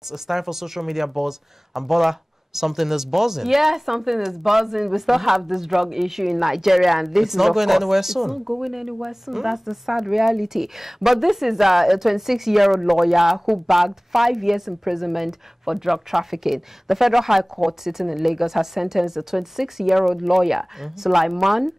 It's time for social media buzz. And Bola, something is buzzing. Yeah, something is buzzing. We still have this drug issue in Nigeria, and this it's is not going course, anywhere soon. It's not going anywhere soon. Mm. That's the sad reality. But this is a 26-year-old lawyer who bagged five years imprisonment for drug trafficking. The Federal High Court sitting in Lagos has sentenced a 26-year-old lawyer, mm -hmm. Sulaiman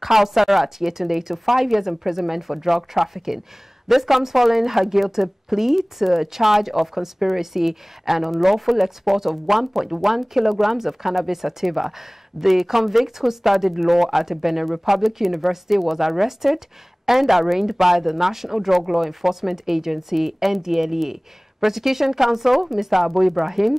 Kausarat Yetunde, to five years imprisonment for drug trafficking. This comes following her guilty plea to charge of conspiracy and unlawful export of 1.1 kilograms of cannabis sativa. The convict who studied law at Benin Republic University was arrested and arraigned by the National Drug Law Enforcement Agency, NDLEA. Prosecution counsel, Mr. Abu Ibrahim,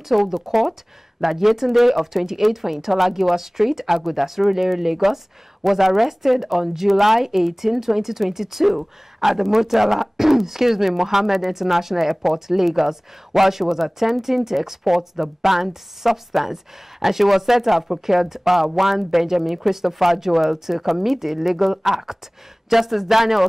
told the court that Yetunde of 28 Feintola Giwa Street, Aguda Surulere, Lagos, was arrested on July 18, 2022 at the Murtala, excuse me, Muhammed International Airport, Lagos, while she was attempting to export the banned substance. And she was said to have procured uh, one Benjamin Christopher Joel to commit a legal act. Justice Daniel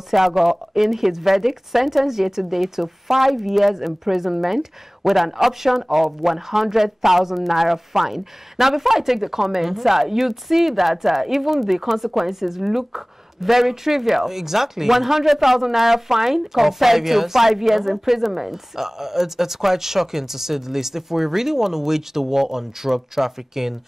Osiagor, in his verdict, sentenced yesterday to five years imprisonment with an option of 100,000 naira fine. Now, before I take the comments, mm -hmm. uh, you'd see that uh, even the consequences look very trivial. Exactly. 100,000 naira fine compared to five years -huh. imprisonment. Uh, uh, it's, it's quite shocking to say the least. If we really want to wage the war on drug trafficking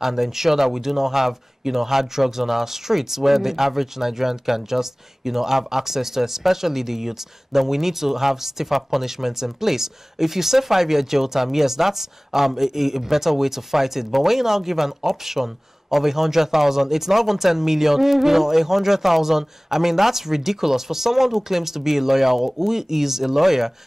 and ensure that we do not have, you know, hard drugs on our streets where mm -hmm. the average Nigerian can just, you know, have access to, especially the youths, then we need to have stiffer punishments in place. If you say five-year jail time, yes, that's um, a, a better way to fight it. But when you now give an option of a hundred thousand. It's not even ten million, mm -hmm. you mm-hmm. know, a hundred thousand. I mean, that's ridiculous for someone who claims to be a lawyer or who is a lawyer.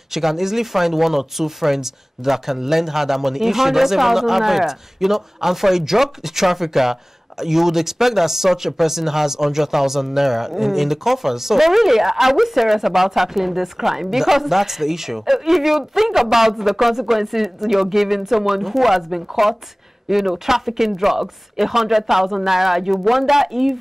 She can easily find one or two friends that can lend her that money if she doesn't even have it. You know, and for a drug trafficker you would expect that such a person has 100,000 naira mm. in, in the coffers. So, but really, are we serious about tackling this crime? Because th that's the issue. If you think about the consequences you're giving someone mm -hmm. who has been caught you know, trafficking drugs, a hundred thousand naira. You wonder if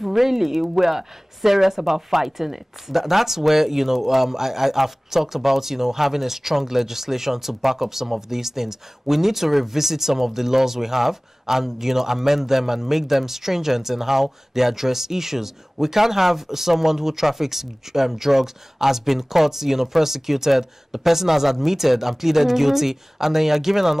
really we're serious about fighting it. Th that's where, you know, um, I, have talked about, you know, having a strong legislation to back up some of these things. We need to revisit some of the laws we have and, you know, amend them and make them stringent in how they address issues. We can't have someone who traffics um, drugs has been caught, you know, persecuted. The person has admitted and pleaded mm -hmm. guilty, and then you're given an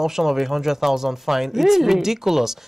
option of a hundred thousand fine. Really? It's ridiculous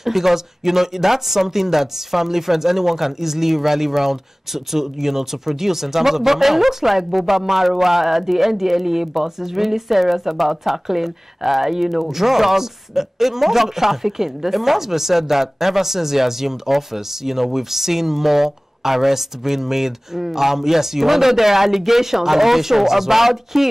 because, you know, that's something that family, friends, anyone can easily rally around to to, you know to produce in terms but, of but it looks like Buba Marwa, uh, the NDLEA boss, is really serious about tackling uh, you know drugs, drugs uh, it must, drug trafficking. it time. must be said that ever since he assumed office, you know, we've seen more arrests being made. Mm. Um, yes, you even though there are allegations, allegations also about well. he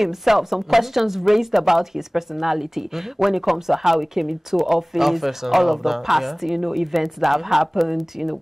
himself, some mm -hmm. questions raised about his personality mm -hmm. when it comes to how he came into office, office all, all, of the that, past, yeah. you know, events that have -hmm. happened, you know,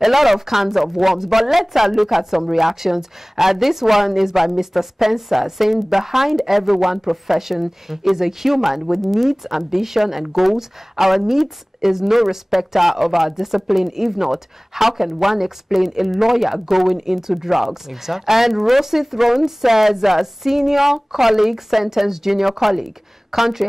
a lot of kinds of worms. But let's uh, look at some reactions. Uh, this one is by Mr. Spencer saying, behind every one profession mm. is a human with needs, ambition, and goals. Our needs is no respecter of our discipline. If not, how can one explain a lawyer going into drugs? Exactly. And Rosie Throne says, uh, senior colleague sentenced junior colleague. Country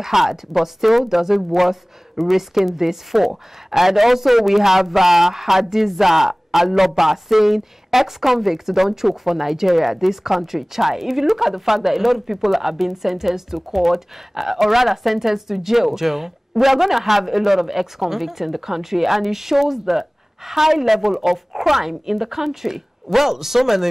hard, but still does it worth risking this for? And also we have uh, Hadiza Aloba saying ex-convicts don't choke for Nigeria, this country, chai. If you look at the fact that a lot of people are being sentenced to court, uh, or rather sentenced to jail, jail. We are going to have a lot of ex-convicts mm -hmm. in the country, and it shows the high level of crime in the country. Well, so many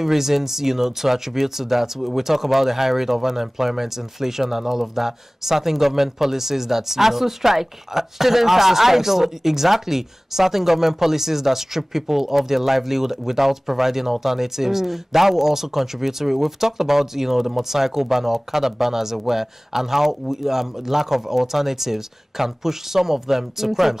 reasons, you know, to attribute to that. We, we, talk about the high rate of unemployment, inflation, and all of that. Certain government policies that you ASUU know, strike, uh, students are idle. Exactly, certain government policies that strip people of their livelihood without providing alternatives. Mm. That will also contribute to it. We've talked about, you know, the motorcycle ban or kada ban, as it were, and how we, um, lack of alternatives can push some of them to crimes.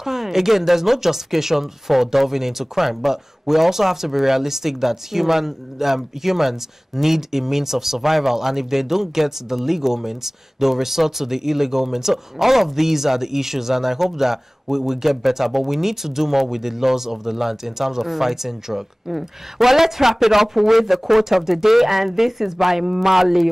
crime. again, there's no justification for delving into crime, but we also have to be realistic that Hmm. human um, humans need a means of survival, and if they don't get the legal means, they'll resort to the illegal means. So Hmm. all of these are the issues, and I hope that we, we get better. But we need to do more with the laws of the land in terms of Hmm. fighting drug. Well, let's wrap it up with the quote of the day, and this is by Marlee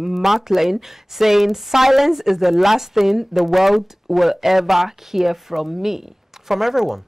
Matlin saying, Silence is the last thing the world will ever hear from me. from everyone.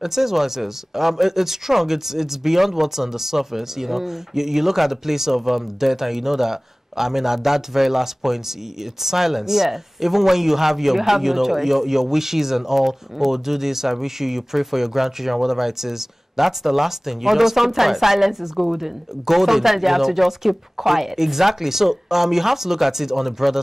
It says what it says. Um, it, it's strong. It's it's beyond what's on the surface. You know, Mm. you, you look at the place of um, death, and you know that. I mean, at that very last point, it's silence. Yes. Even when you have your, You have no know, choice. Mm. your your wishes and all. Oh, do this. I wish you. You pray for your grandchildren, whatever it is. That's the last thing. You Although sometimes silence is golden. Golden, Sometimes you you have know. to just keep quiet. Exactly. So um, you have to look at it on a broader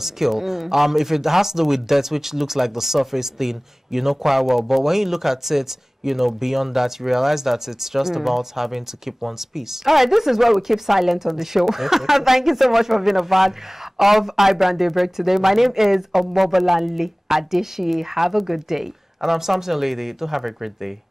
scale. Mm. Um, if it has to do with death, which looks like the surface thing, you know quite well. But when you look at it, you know beyond that, you realize that it's just Mm. about having to keep one's peace. All right, this is why we keep silent on the show. Thank you so much for being a part of iBrand Daybreak today. My name is Omobolanle Adeshi. Have a good day. And I'm Samson Lady. Do have a great day.